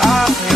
I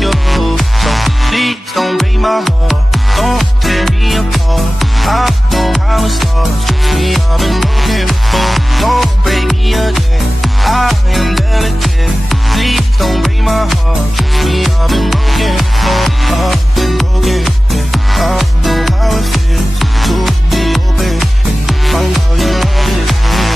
like. So please don't break my heart. Don't tear me apart. I know how it starts. Trust me, I've been broken before. Don't break me again. I am delicate. Please don't break my heart. Trust me, I've been broken before. I've been broken. Yeah, I know how it feels to be open and find out your love is real.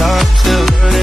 I'm still hurting.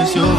It's you.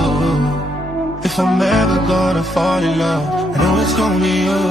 If I'm ever gonna fall in love, I know it's gonna be you.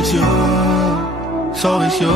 It's you, So it's you.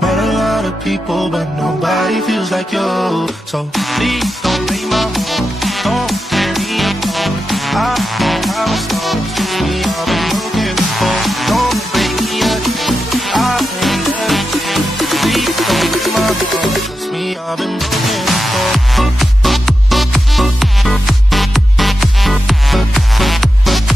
Met a lot of people, but nobody feels like you. So please don't break my heart, don't tear me apart. I know how it starts. Trust me, I've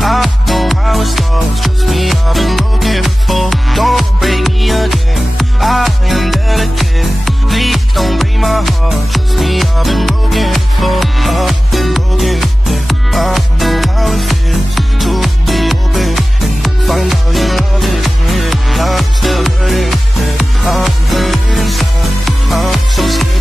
I know I was lost, trust me, I've been broken before. Don't break me again, I am delicate. Please don't break my heart, trust me, I've been broken before. I've been broken, yeah, I know how it feels To be open and find out your love is real. I'm still hurting, yeah, I'm hurting inside. I'm so scared.